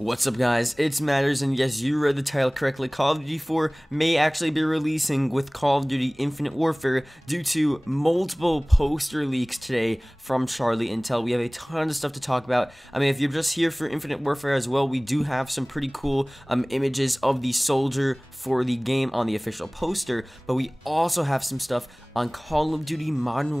What's up guys, it's Matterz and yes you read the title correctly, Call of Duty 4 may actually be releasing with Call of Duty Infinite Warfare due to multiple poster leaks today from Charlie Intel. We have a ton of stuff to talk about. I mean if you're just here for Infinite Warfare as well, we do have some pretty cool um, images of the soldier for the game on the official poster, but we also have some stuff on Call of Duty Modern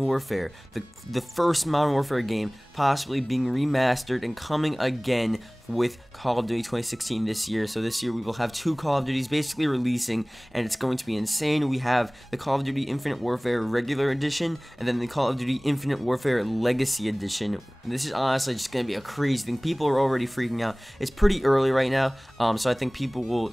Warfare, the, the first Modern Warfare game possibly being remastered and coming again with Call of Duty 2016 this year. So this year we will have two Call of Duties basically releasing and it's going to be insane. We have the Call of Duty Infinite Warfare regular edition and then the Call of Duty Infinite Warfare Legacy edition. And this is honestly just going to be a crazy thing. People are already freaking out. It's pretty early right now, um, so I think people will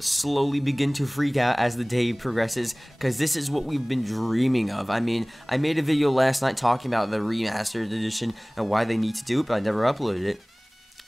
slowly begin to freak out as the day progresses because this is what we've been dreaming of. I mean, I made a video last night talking about the remastered edition and why they need to do it, but I never uploaded it.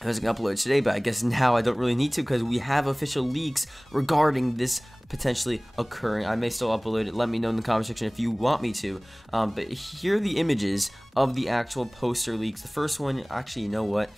I was going to upload it today, but I guess now I don't really need to because we have official leaks regarding this potentially occurring. I may still upload it. Let me know in the comment section if you want me to. Um, but here are the images of the actual poster leaks. The first one, actually, you know what?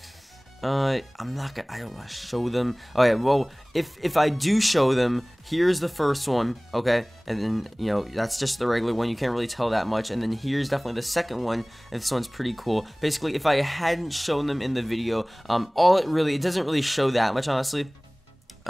Uh, I'm not gonna. I don't want to show them. Yeah. Well, if if I do show them, here's the first one. Okay, and then you know that's just the regular one. You can't really tell that much. And then here's definitely the second one. And this one's pretty cool. Basically, if I hadn't shown them in the video, um, all it really it doesn't really show that much honestly.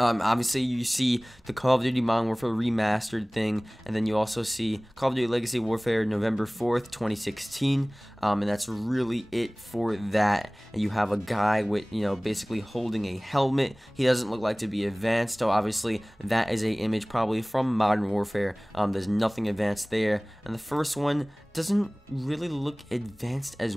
Um, obviously, you see the Call of Duty Modern Warfare remastered thing, and then you also see Call of Duty Legacy Warfare November 4th, 2016, um, and that's really it for that. And you have a guy with, you know, basically holding a helmet. He doesn't look like to be advanced, so obviously that is a image probably from Modern Warfare. Um, there's nothing advanced there. And the first one doesn't really look advanced as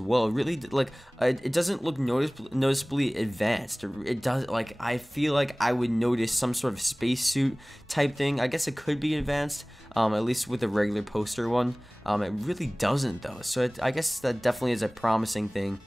well. Really, like uh, it doesn't look notice noticeably advanced. It does like I feel like I would notice some sort of spacesuit type thing. I guess it could be advanced, um, at least with the regular poster one. Um, it really doesn't though. So it, I guess that definitely is a promising thing.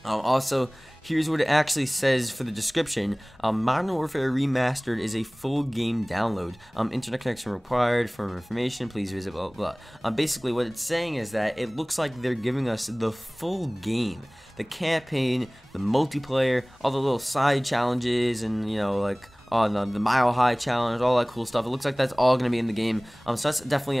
Um, also, here's what it actually says for the description. Um, Modern Warfare Remastered is a full game download. Um, internet connection required. For information, please visit blah, blah, blah. Um, basically, what it's saying is that it looks like they're giving us the full game. The campaign, the multiplayer, all the little side challenges, and, you know, like on the, the, mile high challenge, all that cool stuff. It looks like that's all going to be in the game. Um, so that's definitely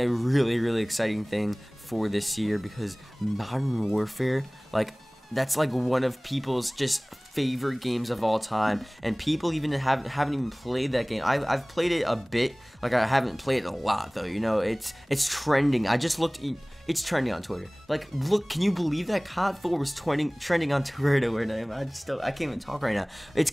a really, really exciting thing for this year because Modern Warfare, like that's like one of people's just favorite games of all time and people even have, haven't even played that game. I've, I've played it a bit like I haven't played it a lot though you know? It's it's trending. I just looked it's trending on Twitter. Like look can you believe that COD 4 was trending trending on Twitter right I just don't, I can't even talk right now. It's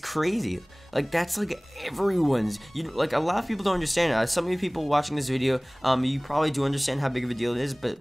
crazy. Like that's like everyone's you like a lot of people don't understand. It some of you people watching this video um you probably do understand how big of a deal it is but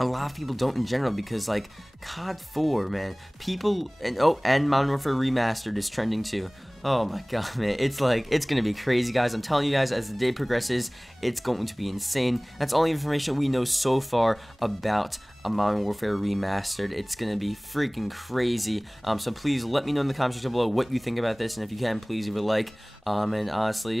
a lot of people don't in general because like COD 4, man, people and oh, and Modern Warfare Remastered is trending too. Oh my god, man. It's like, it's to be crazy, guys. I'm telling you guys, as the day progresses, it's going to be insane. That's all the information we know so far about a Modern Warfare Remastered. It's to be freaking crazy. Um, so please let me know in the comment section below what you think about this. And if you can, please leave a like. Um, and honestly,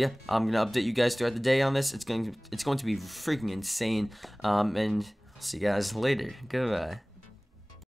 yeah, I'm to update you guys throughout the day on this. It's going to, it's going to be freaking insane. Um, and See you guys later. Goodbye.